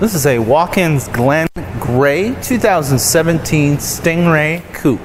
This is a Watkins Glen Gray 2017 Stingray Coupe.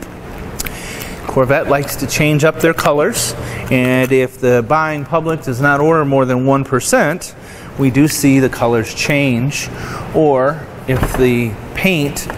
Corvette likes to change up their colors, and if the buying public does not order more than 1%, we do see the colors change. Or if the paint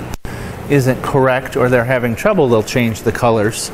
isn't correct or they're having trouble, they'll change the colors.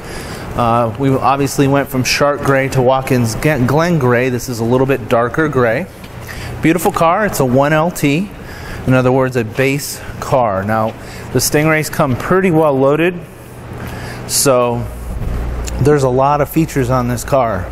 Uh, we obviously went from Shark Gray to Watkins Glen Gray. This is a little bit darker gray. Beautiful car. It's a 1LT. In other words, a base car. Now, the Stingrays come pretty well loaded, so there's a lot of features on this car.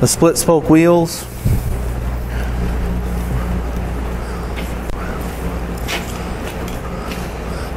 The split spoke wheels,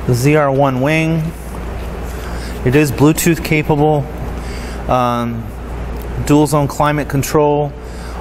the ZR1 wing. It is Bluetooth capable, um, dual zone climate control,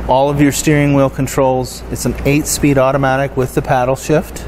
all of your steering wheel controls. It's an 8 speed automatic with the paddle shift.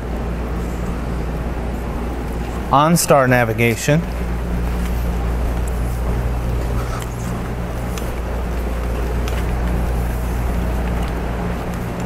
OnStar navigation.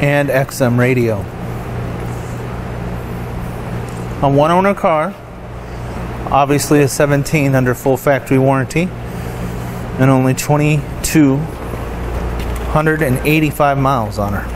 And XM radio. A one owner car, obviously a 17 under full factory warranty, and only 2,285 miles on her.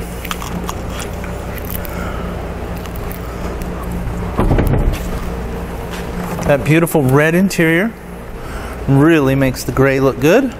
That beautiful red interior really makes the gray look good.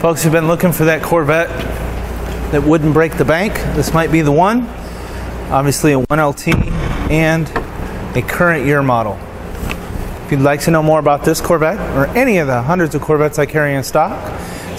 Folks who've been looking for that Corvette that wouldn't break the bank, this might be the one. Obviously, a 1LT and a current year model. If you'd like to know more about this Corvette or any of the hundreds of Corvettes I carry in stock,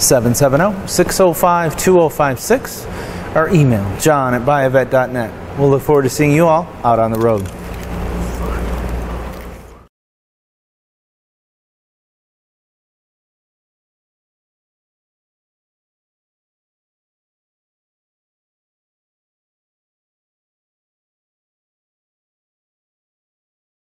770 605 2056 or email john at buyavette.net. We'll look forward to seeing you all out on the road.